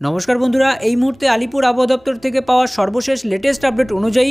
নমস্কার বন্ধুরা এই মুহূর্তে আলিপুর আবহাওয়া দপ্তর থেকে পাওয়া সর্বশেষ লেটেস্ট আপডেট অনুযায়ী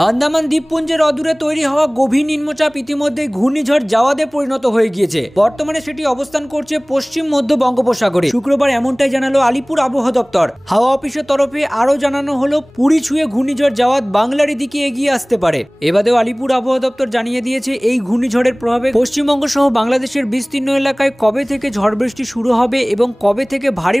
আন্দামান দ্বীপপুঞ্জের অদূরে তৈরি হওয়া গভীর নিম্নচাপ ইতিমধ্যে ঘূর্ণিঝড় জাওয়াদে পরিণত হয়ে গিয়েছে। বর্তমানে সেটি অবস্থান করছে পশ্চিম মধ্য বঙ্গোপসাগরে। শুক্রবার এমনটাই জানালো আলিপুর আবহাওয়া দপ্তর। হাওয়া অফিসের তরফে আরও জানানো হলো, পুরী ছুঁয়ে ঘূর্ণিঝড় জাওয়াদ বাংলার দিকে এগিয়ে আসতে পারে। এবারেও আলিপুর আবহাওয়া দপ্তর জানিয়ে দিয়েছে, এই ঘূর্ণিঝড়ের প্রভাবে পশ্চিমবঙ্গ সহ বাংলাদেশের বিস্তীর্ণ এলাকায় কবে থেকে ঝড় বৃষ্টি শুরু হবে এবং কবে থেকে ভারী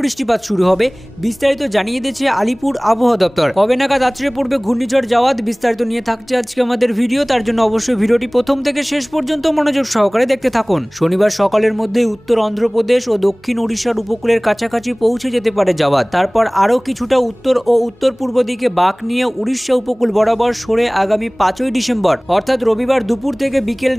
বৃষ্টিপাত শুরু হবে, বিস্তারিত জানিয়ে দিয়েছে আলিপুর আবহাওয়া দপ্তর। কবে নাগাদ আছড়ে পড়বে ঘূর্ণিঝড় জাওয়াদ, বিস্তারিত নিয়ে থাকছে আজকে আমাদের ভিডিও, তার জন্য অবশ্যই ভিডিওটি প্রথম থেকে শেষ পর্যন্ত মনোযোগ সহকারে দেখতে থাকুন। শনিবার সকালের মধ্যেই উত্তর অন্ধ্রপ্রদেশ ও দক্ষিণ ওড়িশার উপকূলের কাছাকাছি পৌঁছে যেতে পারে জাওয়াদ তারপর আরও কিছুটা উত্তর ও উত্তর পূর্ব দিকে বাঁক নিয়ে উড়িষ্যা উপকূল বরাবর সরে আগামী পাঁচই ডিসেম্বর, অর্থাৎ রবিবার দুপুর থেকে বিকেল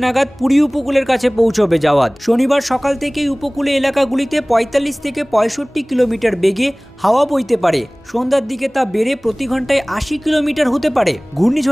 নাগাদ পুরী উপকূলের কাছে পৌঁছবে জাওয়াদ শনিবার সকাল থেকেই উপকূলে এলাকাগুলিতে পঁয়তাল্লিশ থেকে পঁয়ষট্টি কিলোমিটার বেগে হাওয়া বইতে পারে। সন্ধ্যার দিকে তা বেড়ে প্রতি ঘন্টায় আশি কিলোমিটার হতে পারে।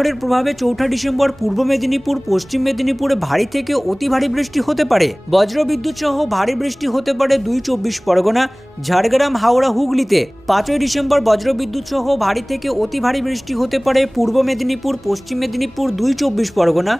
ঘূর্ণিঝড়ের প্রভাবে চৌঠা ডিসেম্বর পূর্ব মেদিনীপুর, পশ্চিম মেদিনীপুরে ভারী থেকে অতি ভারী বৃষ্টি হতে পারে। বজ্রবিদ্যুৎ সহ ভারী বৃষ্টি হতে পারে দুই চব্বিশ পরগনা, ঝাড়গ্রাম, হাওড়া, হুগলিতে। পাঁচই ডিসেম্বর বজ্রবিদ্যুৎ সহ ভারী থেকে অতি ভারী বৃষ্টি হতে পারে পূর্ব মেদিনীপুর, পশ্চিম মেদিনীপুর দুই চব্বিশ পরগনা,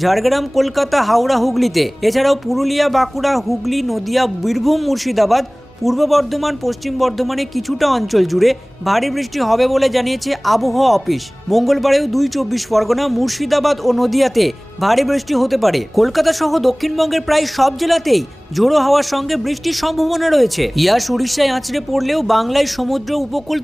ঝাড়গ্রাম, কলকাতা, হাওড়া, হুগলিতে। এছাড়াও পুরুলিয়া, বাঁকুড়া, হুগলি, নদিয়া, বীরভূম, মুর্শিদাবাদ পূর্ব বর্ধমান, পশ্চিম বর্ধমানে কিছুটা অঞ্চল জুড়ে ভারী বৃষ্টি হবে বলে জানিয়েছে আবহাওয়া অফিস। মঙ্গলবারেও দুই চব্বিশ পরগনা, মুর্শিদাবাদ ও নদিয়াতে ভারী বৃষ্টি হতে পারে। কলকাতা সহ দক্ষিণবঙ্গের প্রায় সব জেলাতেই ঝোড়ো হওয়ার সঙ্গে বৃষ্টির সম্ভাবনা রয়েছে। ইয়াস উড়িষ্যায় আঁচড়ে পড়লেও বাংলায় সমুদ্র উপকূল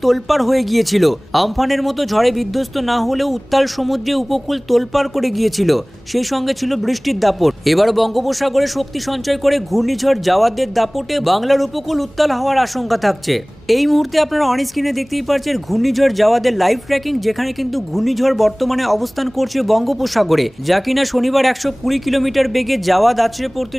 তোলপাড় হয়ে গিয়েছিল। আমফানের মতো ঝড়ে বিধ্বস্ত না হলেও উত্তাল সমুদ্রে উপকূল তোলপাড় করে গিয়েছিল। সেই সঙ্গে ছিল বৃষ্টির দাপট। এবার বঙ্গোপসাগরে শক্তি সঞ্চয় করে ঘূর্ণিঝড় যাওয়াদের দাপটে বাংলার উপকূল উত্তাল হওয়ার আশঙ্কা থাকছে। এই মুহূর্তে আপনারা অন স্ক্রিনে দেখতেই পাচ্ছেন ঘূর্ণিঝড় জাওয়াদের লাইভ ট্র্যাকিং যেখানে কিন্তু ঘূর্ণিঝড় বর্তমানে অবস্থান করছে বঙ্গোপসাগরে। যা কিনা শনিবার একশো কুড়ি কিলোমিটার বেগে জাওয়াদ আছড়ে পড়তে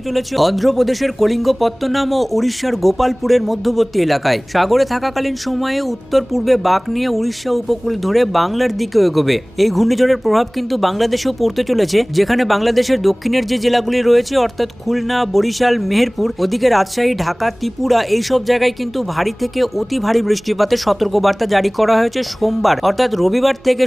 চলেছে অন্ধ্রপ্রদেশের কলিঙ্গপত্তনাম ও উড়িষ্যার গোপালপুরের মধ্যবর্তী এলাকায়। সাগরে থাকাকালীন সময়ে উত্তর পূর্বে বাঁক নিয়ে উড়িষ্যা উপকূল ধরে বাংলার দিকে এগোবে। এই ঘূর্ণিঝড়ের প্রভাব কিন্তু বাংলাদেশেও পড়তে চলেছে, যেখানে বাংলাদেশের দক্ষিণের যে জেলাগুলি রয়েছে, অর্থাৎ খুলনা, বরিশাল, মেহেরপুর, ওদিকে রাজশাহী, ঢাকা, ত্রিপুরা, এইসব জায়গায় কিন্তু ভারী থেকে অতি ভারী বৃষ্টিপাতের সতর্কবার্তা জারি করা হয়েছে সোমবার, অর্থাৎ রবিবার থেকে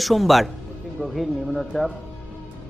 সোমবার। গভীর নিম্নচাপ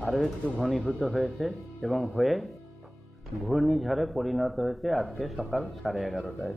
আরও একটু ঘনীভূত হয়েছে এবং হয়ে ঘূর্ণিঝড়ে পরিণত হয়েছে আজকে সকাল সাড়ে এগারোটায়।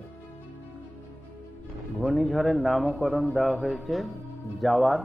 ঘূর্ণিঝড়ের নামকরণ দেওয়া হয়েছে জাওয়াদ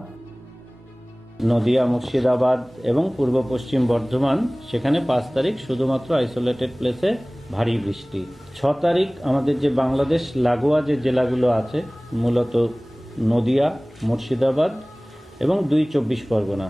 নদিয়া, মুর্শিদাবাদ এবং পূর্ব পশ্চিম বর্ধমান, সেখানে পাঁচ তারিখ শুধুমাত্র আইসোলেটেড প্লেসে ভারী বৃষ্টি। ছ তারিখ আমাদের যে বাংলাদেশ লাগোয়া যে জেলাগুলো আছে, মূলত নদিয়া, মুর্শিদাবাদ এবং দুই চব্বিশ পরগনা,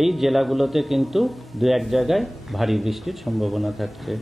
এই জেলাগুলোতে কিন্তু দু এক জায়গায় ভারী বৃষ্টির সম্ভাবনা থাকছে।